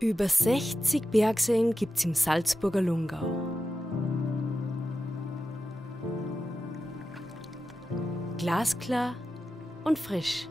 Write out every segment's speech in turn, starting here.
Über 60 Bergseen gibt es im Salzburger Lungau. Glasklar und frisch.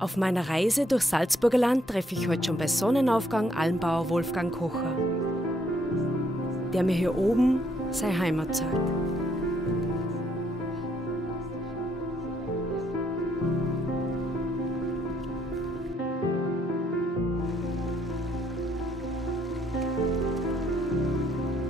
Auf meiner Reise durch Salzburger Land treffe ich heute schon bei Sonnenaufgang Almbauer Wolfgang Kocher, der mir hier oben seine Heimat sagt.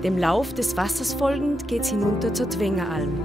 Dem Lauf des Wassers folgend geht's hinunter zur Dwengeralm,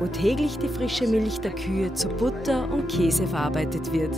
wo täglich die frische Milch der Kühe zu Butter und Käse verarbeitet wird.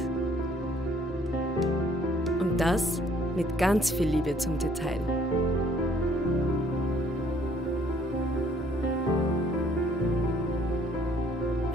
Und das mit ganz viel Liebe zum Detail.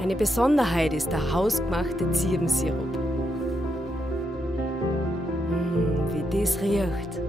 Eine Besonderheit ist der hausgemachte Zirbensirup. Mmh, wie das riecht.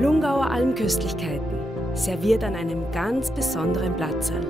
Lungauer Almköstlichkeiten, serviert an einem ganz besonderen Platzsaal.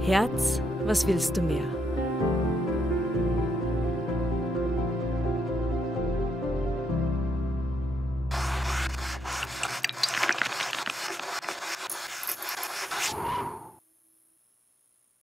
Herz, was willst du mehr?